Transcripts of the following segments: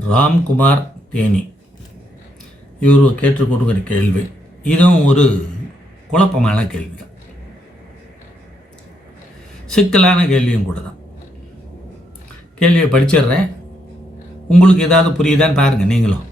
ராம்குமார் தேனி. இவர் கேட்டுக்கொடுக்குற கேள்வி இதுவும் ஒரு குழப்பமான கேள்வி தான் சிக்கலான கேள்வியும் கூட தான். கேள்வியை படிச்சிடுறேன். உங்களுக்கு ஏதாவது புரியுதான்னு பாருங்கள் நீங்களும்.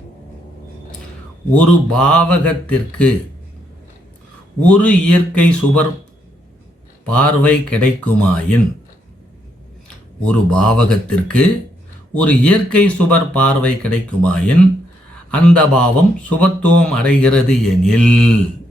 ஒரு பாவகத்திற்கு ஒரு இயற்கை சுவர் பார்வை கிடைக்குமாயின் ஒரு பாவகத்திற்கு ஒரு இயற்கை சுவர் பார்வை கிடைக்குமாயின் அந்த பாவம் சுபத்துவம் அடைகிறது எனில்.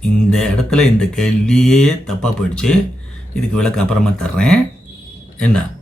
இந்த இடத்துல இந்த கேள்வியே தப்பாக போயிடுச்சு. இதுக்கு விளக்கம் அப்புறமா தர்றேன். என்ன?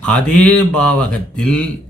அதே பாவகத்தில்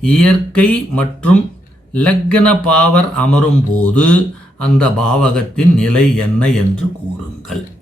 இயற்கை மற்றும் லக்ன பாவர் அமரும் போது அந்த பாவகத்தின் நிலை என்ன என்று கூறுங்கள்.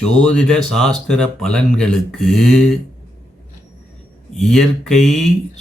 ஜோதிட சாஸ்திர பலன்களுக்கு இயற்கை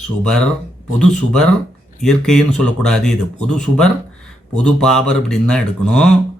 சுபர் பொது சுபர் இயற்கைன்னு சொல்லக்கூடாது. இது பொது சுபர் பொது பாபர் அப்படின்னு தான் எடுக்கணும்.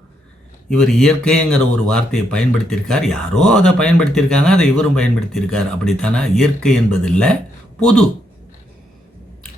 இவர் இயற்கைங்கிற ஒரு வார்த்தையை பயன்படுத்தியிருக்கார். யாரோ அதை பயன்படுத்தியிருக்காங்க அதை இவரும் பயன்படுத்தியிருக்கார். அப்படித்தானே? இயற்கை என்பது இல்லை பொது.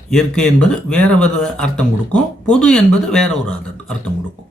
இயற்கை என்பது வேற ஒரு அர்த்தம் கொடுக்கும் பொது என்பது வேற ஒரு அர்த்தம் அர்த்தம் கொடுக்கும்.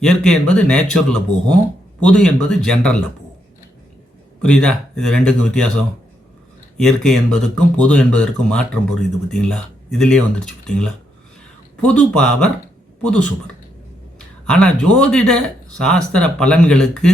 இயற்கை என்பது நேச்சுரில் போகும். பொது என்பது ஜென்ரலில் போகும் புரியுதா? இது ரெண்டுக்கும் வித்தியாசம். இயற்கை என்பதுக்கும் பொது என்பதற்கும் மாற்றம் புரியுது பார்த்தீங்களா? இதுலேயே வந்துடுச்சு பார்த்தீங்களா? புது பாவர் புது சுபர் ஆனால் ஜோதிட சாஸ்திர பலன்களுக்கு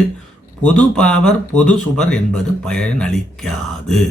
பொது பாவர் பொது சுபர் என்பது பயன் அளிக்காது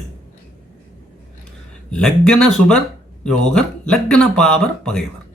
லக்ன சுபர் யோகர் லக்ன பாவர் பகைவர்.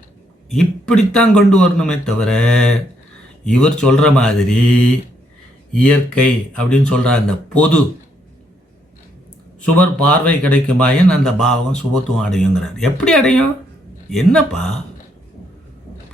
இப்படித்தான் கொண்டு வரணுமே தவிர இவர் சொல்கிற மாதிரி இயற்கை அப்படின்னு சொல்கிற அந்த பொது. சுபர் பார்வை கிடைக்குமாயின் அந்த பாவகம் சுபத்துவம் அடையுங்கிறார். எப்படி அடையும்? என்னப்பா?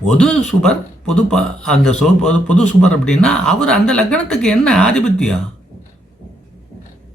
பொது சுபர் பொது அந்த சு பொது பொது சுபர் அப்படின்னா அவர் அந்த லக்னத்துக்கு என்ன ஆதிபத்தியம்?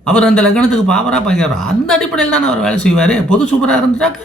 அவர் அந்த லக்னத்துக்கு பாவராக பார்க்கிறார் அந்த அடிப்படையில் தானே அவர் வேலை செய்வார். பொது சுபராக இருந்துட்டாக்க?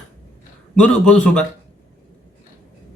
குரு பொது சுபர்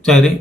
சரி.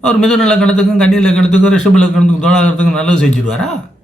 அவர் மிதுன லக்கணத்துக்கும் கன்னி லக்கணத்துக்கும் ரிஷப லக்கணத்துக்கும் தோழாகிறதுக்கும் நல்லது செஞ்சுடுவாரா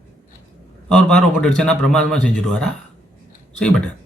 அவர் பார்வை போட்டுடுச்சுன்னா பிரமாதமாக செஞ்சுடுவாரா? செய்ய மாட்டார்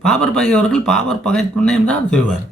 பாவர் பகையவர்கள் பாவர் பகை புண்ணியம் தான் செய்வார்.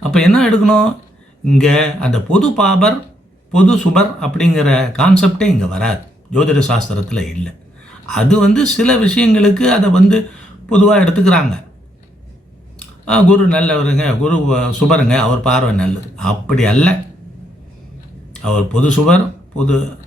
அப்போ என்ன எடுக்கணும்? இங்கே அந்த பொது பாபர் பொது சுபர் அப்படிங்கிற கான்செப்டே இங்கே வராது. ஜோதிட சாஸ்திரத்தில் இல்லை. அது வந்து சில விஷயங்களுக்கு அதை வந்து பொதுவாக எடுத்துக்கிறாங்க. ஆ, குரு நல்லவருங்க குரு சுபருங்க அவர் பார்வை நல்லது. அப்படி அல்ல. அவர் பொது சுபர் பொது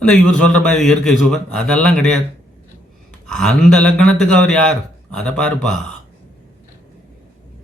அந்த இவர் சொல்கிற மாதிரி இயற்கை சுவர் அதெல்லாம் கிடையாது. அந்த லக்கணத்துக்கு அவர் யார்? அதை பாருப்பா.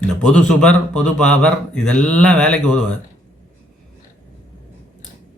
இந்த பொது சுபர் பொது பாவர் இதெல்லாம் வேலைக்கு உதவார்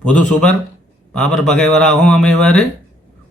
பொது சுபர் பாபர் பகைவராகவும் அமைவார்.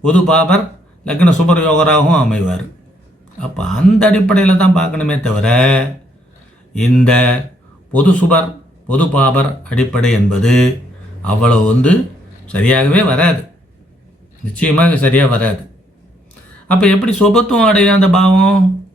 பொது பாபர் லக்ன சுபர் யோகராகவும் அமைவார். அப்போ அந்த அடிப்படையில் தான் பார்க்கணுமே தவிர இந்த பொது சுபர் பொது பாபர் அடிப்படை என்பது அவ்வளவு வந்து சரியாகவே வராது. நிச்சயமாக சரியாக வராது. அப்போ எப்படி சுபத்துவம் அடையும் அந்த பாவம்?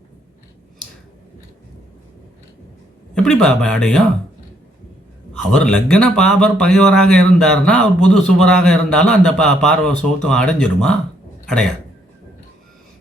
எப்படி பாப அடையும்? அவர் லக்ன பாபர் பகைவராக இருந்தார்னா அவர் பொது சுபராக இருந்தாலும் அந்த பா பார்வை சுபத்துவம் அடைஞ்சிருமா? அடையாது.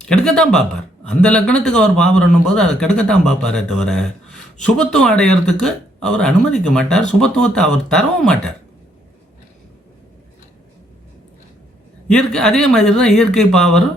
கெடுக்கத்தான் பார்ப்பார். அந்த லக்னத்துக்கு அவர் பாபரன்னும் போது அதை கெடுக்கத்தான் பார்ப்பாரே தவிர சுபத்துவம் அடையிறதுக்கு அவர் அனுமதிக்க மாட்டார். சுபத்துவத்தை அவர் தரவும் மாட்டார். இயற்கை அதே மாதிரி தான் இயற்கை பாவர்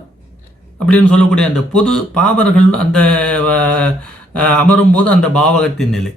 அப்படின்னு சொல்லக்கூடிய அந்த பொது பாவர்கள் அந்த அஹ், அமரும் போது அந்த பாவகத்தின் நிலை.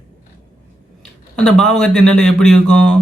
அந்த பாவகத்தின் நிலை எப்படி இருக்கும்?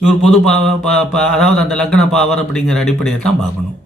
இவர் பொது பாவ பா அதாவது அந்த லக்ன பாவர் அப்படிங்கிற அடிப்படையை தான் பார்க்கணும்.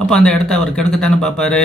அப்போ அந்த இடத்த அவர் கெடுக்கத்தானே பார்ப்பாரு?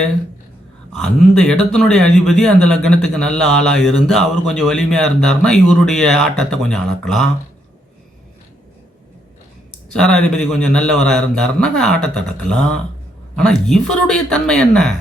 அந்த இடத்தினுடைய அதிபதி அந்த லக்னத்துக்கு நல்ல ஆளாக இருந்து அவர் கொஞ்சம் வலிமையாக இருந்தாருன்னா இவருடைய ஆட்டத்தை கொஞ்சம் அளக்கலாம். சாராதிபதி கொஞ்சம் நல்லவராக இருந்தாருன்னா ஆட்டத்தை அடக்கலாம் ஆனால் இவருடைய தன்மை என்ன?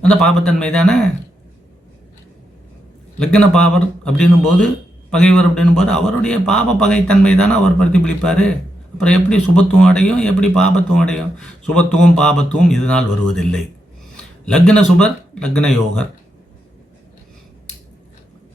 அந்த பாபத்தன்மை தானே? லக்ன பாவர் அப்படின்னும் போது பகைவர் அப்படின்னும் போது அவருடைய பாப பகைத்தன்மை தானே அவர் பிரதிபலிப்பார். அப்புறம் எப்படி சுபத்துவம் அடையும் எப்படி பாபத்துவம் அடையும்? சுபத்துவம் பாபத்துவம் இதனால் வருவதில்லை. லக்ன சுபர் லக்ன யோகர்.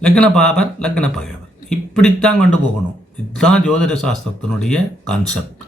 லக்ன பாபர் லக்ன பகைவர். இப்படித்தான் கொண்டு போகணும். இதுதான் ஜோதிட சாஸ்திரத்தினுடைய கான்செப்ட்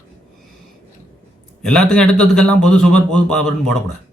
எல்லாத்துக்கும் எடுத்ததுக்கெல்லாம் பொது சுபர் பொது பாபர்னு போடக்கூடாது.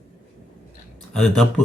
அது தப்பு.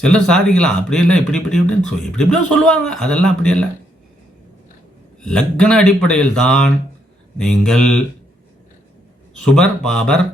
சிலர் சாதிக்கலாம். அப்படி இல்லை இப்படி இப்படி இப்படின்னு சொல்லி இப்படி இப்படியும் சொல்லுவாங்க. அதெல்லாம் அப்படி இல்லை. லக்ன அடிப்படையில் தான் நீங்கள் சுபர் பாபர்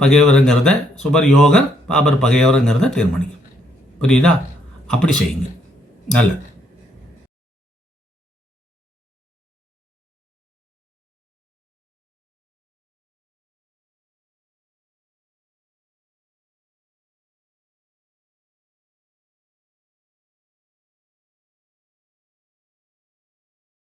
பகைவருங்கிறத சுபர் யோகர் பாபர் பகைவருங்கிறத தீர்மானிக்கும். புரியுதா? அப்படி செய்யுங்க. நல்லது.